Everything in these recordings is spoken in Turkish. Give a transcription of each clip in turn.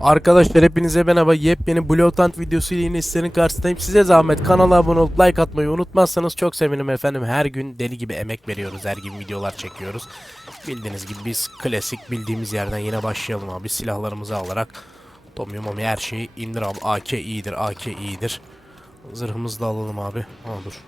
Arkadaşlar hepinize merhaba. Yepyeni Blotant videosu ile yine sizlerin karşısındayım. Size zahmet kanala abone olup like atmayı unutmazsanız çok sevinirim efendim. Her gün deli gibi emek veriyoruz. Her gün videolar çekiyoruz. Bildiğiniz gibi biz klasik bildiğimiz yerden yine başlayalım abi. Silahlarımızı alarak Tommy Momi her şeyi indir abi. AK iyidir. AK iyidir. Zırhımızı da alalım abi. Ha dur.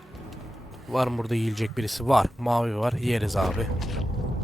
Var mı burada yiyecek birisi? Var. Mavi var. Yeriz abi.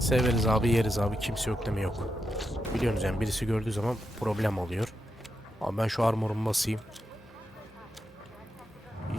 Severiz abi yeriz abi. Kimse yok deme yok. Biliyorsunuz yani birisi gördüğü zaman problem oluyor. Ama ben şu armorumu basayım.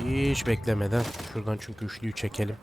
Hiç beklemeden. Şuradan çünkü üçlüyü çekelim.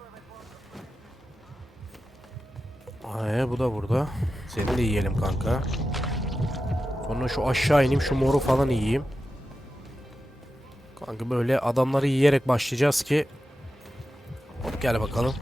Ay, bu da burada. Seni de yiyelim kanka. Sonra şu aşağı ineyim şu moru falan yiyeyim. Kanka böyle adamları yiyerek başlayacağız ki. Hop gel bakalım.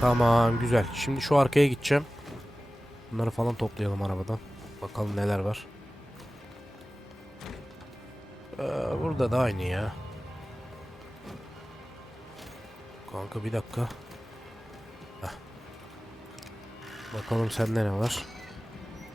Tamam güzel. Şimdi şu arkaya gideceğim. Bunları falan toplayalım arabadan. Bakalım neler var. Ee, burada da aynı ya. Kanka bir dakika. Heh. Bakalım sende ne var.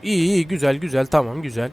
İyi iyi güzel güzel tamam güzel.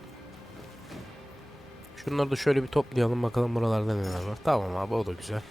Şunları da şöyle bir toplayalım bakalım buralarda neler var. Tamam abi o da güzel.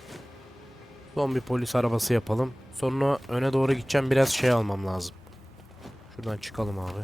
Son bir polis arabası yapalım. Sonra öne doğru gideceğim biraz şey almam lazım. Şuradan çıkalım abi.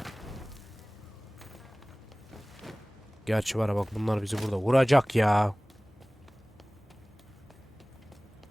Gerçi var bak bunlar bizi burada vuracak ya.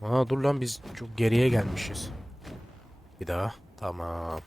Aa dur lan biz çok geriye gelmişiz. Bir daha. Tamam.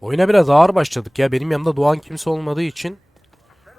Oyuna biraz ağır başladık ya. Benim yanımda doğan kimse olmadığı için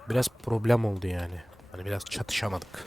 biraz problem oldu yani. Hani biraz çatışamadık.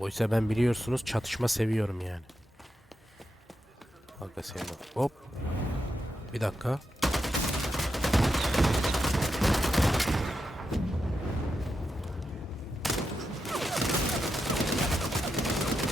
Oysa ben biliyorsunuz çatışma seviyorum yani. Kanka senin hop. Bir dakika.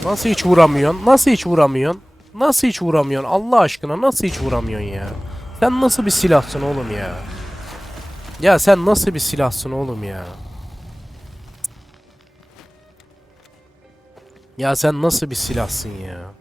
Nasıl hiç vuramıyorsun? Nasıl hiç vuramıyorsun? Nasıl hiç vuramıyorsun? Allah aşkına nasıl hiç vuramıyorsun ya? Sen nasıl bir silahsın oğlum ya? Ya sen nasıl bir silahsın oğlum ya? Ya sen nasıl bir silahsın ya?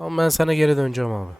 Ama ben sana geri döneceğim abi.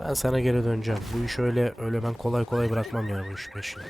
Ben sana geri döneceğim. Bu iş öyle öyle ben kolay kolay bırakmam yani bu iş peşini.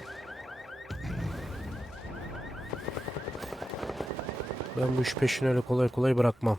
Ben bu iş peşini öyle kolay kolay bırakmam.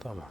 Tamam.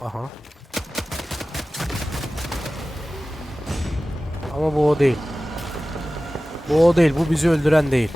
Aha. Ama bu o değil. Bu o değil. Bu bizi öldüren değil.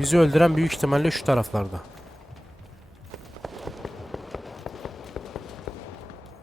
Bizi öldüren büyük ihtimalle şu taraflarda.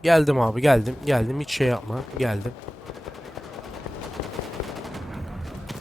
Geldim abi geldim. Geldim hiç şey yapma. Geldim.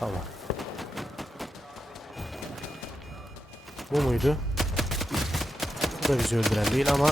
Tamam. Bu muydu? Bu da bizi öldüren değil ama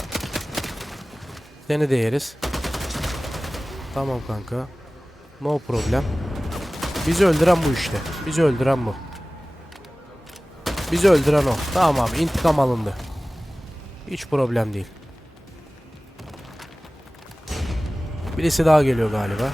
seni de yeriz. Tamam kanka. No problem. Bizi öldüren bu işte. Bizi öldüren bu. Bizi öldüren o. Tamam abi intikam alındı. Hiç problem değil. Birisi daha geliyor galiba.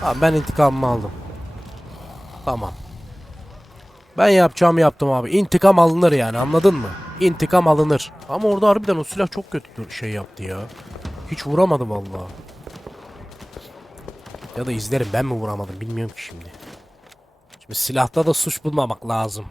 Tamam ben intikamımı aldım. Tamam. Ben yapacağımı yaptım abi. İntikam alınır yani anladın mı? İntikam alınır. Ama orada harbiden o silah çok kötü şey yaptı ya. Hiç vuramadı vallahi. Ya da izlerim ben mi vuramadım bilmiyorum ki şimdi. Şimdi silahta da suç bulmamak lazım.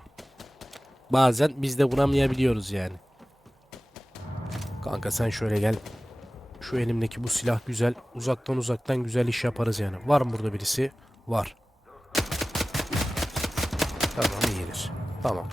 Bazen biz de vuramayabiliyoruz yani. Kanka sen şöyle gel. Şu elimdeki bu silah güzel. Uzaktan uzaktan güzel iş yaparız yani. Var mı burada birisi? Var. Tamam iyidir. Tamam.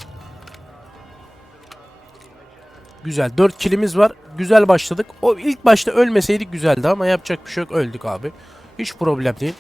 Güzel. 4 kilimiz var. Güzel başladık. O ilk başta ölmeseydik güzeldi ama yapacak bir şey yok. Öldük abi. Hiç problem değil.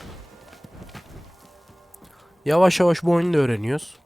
Yavaş yavaş bu oyunu da öğreniyoruz.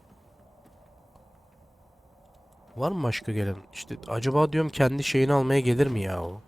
Var mı başka gelen? İşte acaba diyorum kendi şeyini almaya gelir mi ya o?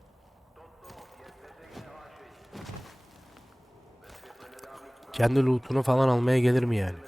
Kendi loot'unu falan almaya gelir mi yani?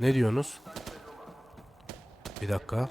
Ne diyorsunuz? Bir dakika.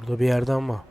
Burada bir yerde ama.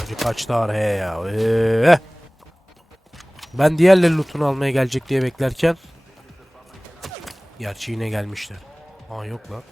Hacı kaçtı araya ya. Ee. Ben diğerleri lootunu almaya gelecek diye beklerken. Gerçi yine gelmişler. Aa yok lan.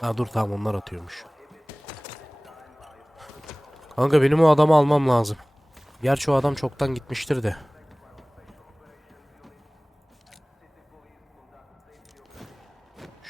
Ha dur tamam onlar atıyormuş. Kanka benim o adamı almam lazım. Gerçi o adam çoktan gitmiştir de.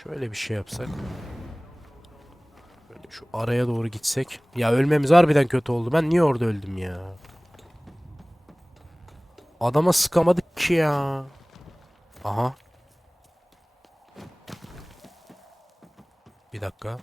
Şöyle bir şey yapsak. Böyle şu araya doğru gitsek. Ya ölmemiz harbiden kötü oldu. Ben niye orada öldüm ya? Adama sıkamadık ki ya. Aha. Bir dakika.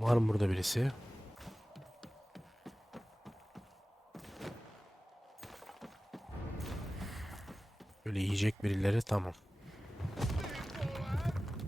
Var mı burada birisi? Böyle yiyecek birileri tamam.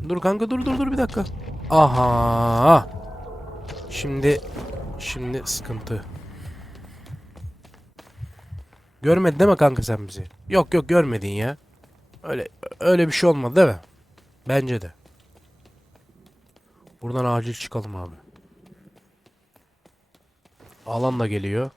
Dur kanka dur dur dur bir dakika. Aha. Şimdi şimdi sıkıntı. Görmedin değil mi kanka sen bizi? Yok yok görmedin ya. Öyle öyle bir şey olmadı değil mi? Bence de. Buradan acil çıkalım abi. Alan da geliyor.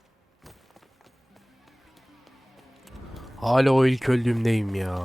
Hala o ilk öldüğümdeyim ya.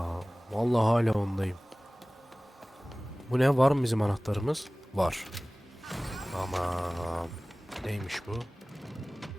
Vallahi hala ondayım. Bu ne? Var mı bizim anahtarımız? Var. Tamam. Neymiş bu?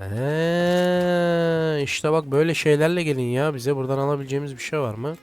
Eee, işte bak böyle şeylerle gelin ya. Bize buradan alabileceğimiz bir şey var mı?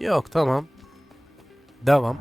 Yok tamam. Devam.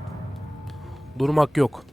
Durmak yok.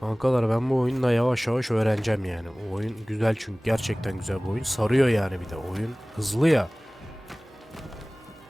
Kankalar ben bu oyunu da yavaş yavaş öğreneceğim yani. O oyun güzel çünkü gerçekten güzel bir oyun. Sarıyor yani bir de oyun. Hızlı ya.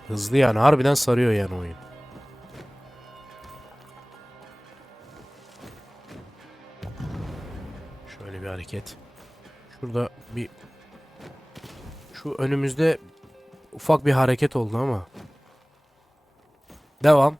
Hızlı yani harbiden sarıyor yani oyun. Şöyle bir hareket. Şurada bir şu önümüzde ufak bir hareket oldu ama. Devam.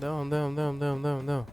Devam devam devam devam devam devam.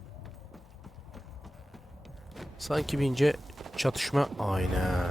Sanki bir ince çatışma. Aynen.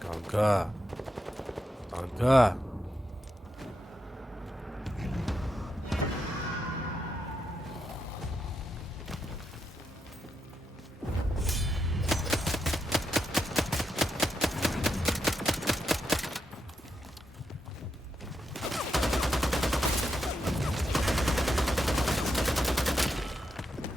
Kanka. Kanka.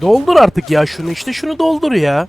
Doldur artık ya şunu işte şunu doldur ya.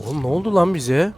Oğlum ne oldu lan bize?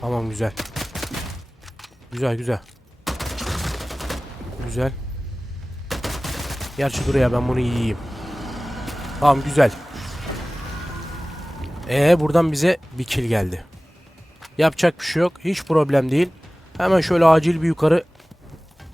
Tamam güzel. Güzel güzel. Güzel. Gerçi dur ya ben bunu yiyeyim. Tamam güzel. Ee buradan bize bir kill geldi. Yapacak bir şey yok. Hiç problem değil. Hemen şöyle acil bir yukarı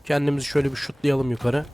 kendimizi şöyle bir şutlayalım yukarı.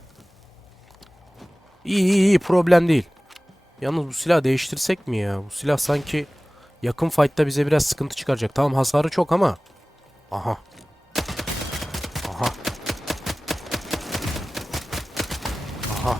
İyi iyi iyi problem değil. Yalnız bu silahı değiştirsek mi ya? Bu silah sanki yakın fight'ta bize biraz sıkıntı çıkaracak. Tamam hasarı çok ama. Aha. Aha.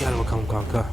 Gel bakalım kanka.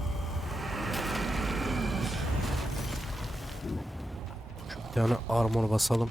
Şu bir tane armor basalım.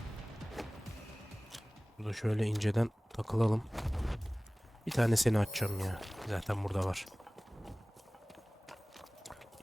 Burada şöyle inceden takılalım. Bir tane seni açacağım ya. Zaten burada var.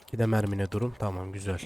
İki de mermine durum. Tamam güzel.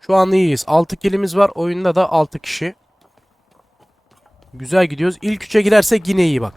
Şu an iyiyiz. 6 kilimiz var. Oyunda da 6 kişi. Güzel gidiyoruz. İlk üçe girersek yine iyi bak.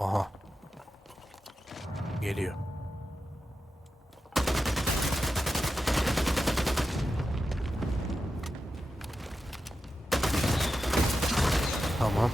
Aha. Geliyor. Tamam.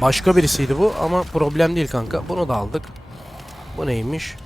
Başka birisiydi bu ama problem değil kanka. Bunu da aldık. Bu neymiş?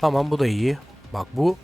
Tamam bu da iyi. Bak bu.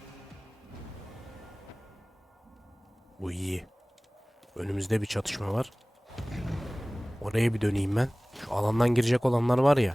Bu iyi. Önümüzde bir çatışma var. Oraya bir döneyim ben. Şu alandan girecek olanlar var ya.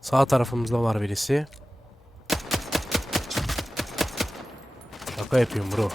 Sağ tarafımızda var birisi. Şaka yapıyorum bro.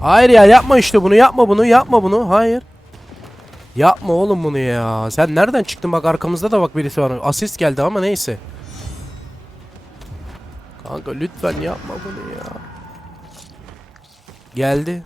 Hayır ya yapma işte bunu yapma bunu yapma bunu hayır. Yapma oğlum bunu ya. Sen nereden çıktın bak arkamızda da bak birisi var. Asist geldi ama neyse. Kanka lütfen yapma bunu ya. Geldi.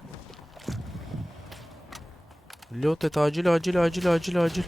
Lot et acil acil acil acil acil.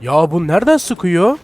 Ya bu nereden sıkıyor?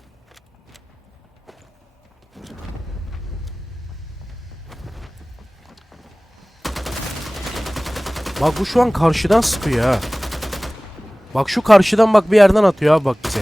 Bak bu şu an karşıdan sıkıyor ha. Bak şu karşıdan bak bir yerden atıyor abi bak bize.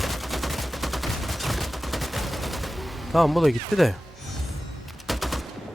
Tamam bu da gitti de.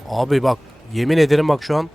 Abi bak yemin ederim bak şu an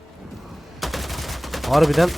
harbiden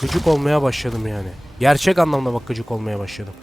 gıcık olmaya başladım yani. Gerçek anlamda bak gıcık olmaya başladım.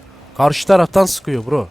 Karşı taraftan sıkıyor bro.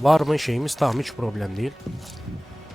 Var mı şeyimiz? Tamam hiç problem değil.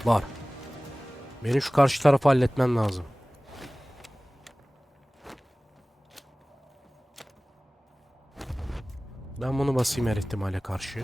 Var. Benim şu karşı tarafı halletmem lazım. Ben bunu basayım her ihtimale karşı.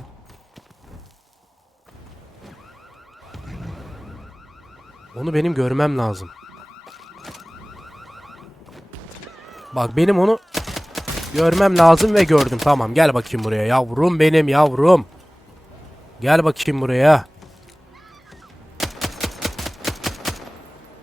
Onu benim görmem lazım. Bak benim onu görmem lazım ve gördüm. Tamam gel bakayım buraya yavrum benim yavrum. Gel bakayım buraya.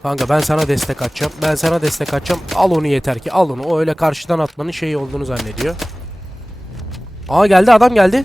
Kanka ben sana destek atacağım. Ben sana destek atacağım. Al onu yeter ki. Al onu. O öyle karşıdan atmanın şeyi olduğunu zannediyor. Aa geldi adam geldi.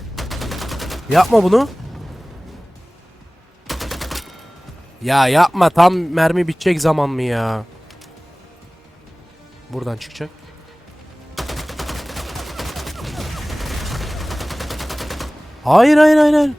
Yapma bunu. Ya yapma tam mermi bitecek zaman mı ya? Buradan çıkacak. Hayır hayır hayır hayır.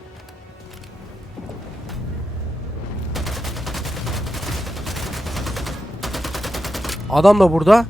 Adam da burada.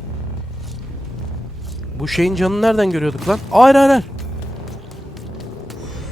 Bu şeyin canını nereden görüyorduk lan? Hayır hayır hayır.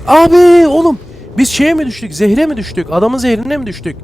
Abi oğlum biz şeye mi düştük? Zehre mi düştük? Adamın zehrine mi düştük?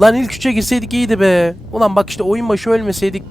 Lan ilk üçe girseydik iyiydi be. Ulan bak işte oyun başı ölmeseydik.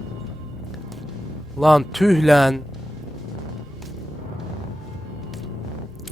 Lan tüh lan.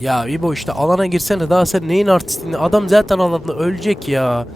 Ya İbo işte alana girsene daha sen neyin artistini? Adam zaten alanda ölecek ya.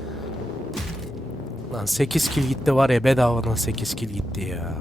Lan 8 kill gitti var ya bedavadan 8 kill gitti ya.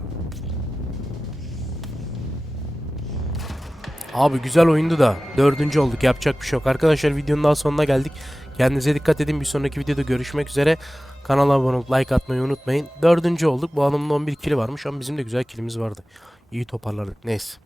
Abi güzel oyundu da dördüncü olduk yapacak bir şey yok. Arkadaşlar videonun daha sonuna geldik. Kendinize dikkat edin bir sonraki videoda görüşmek üzere. Kanala abone olup like atmayı unutmayın. Dördüncü olduk. Bu adamın 11 kili varmış ama bizim de güzel kilimiz vardı. İyi toparladık neyse.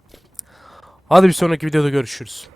Hadi bir sonraki videoda görüşürüz.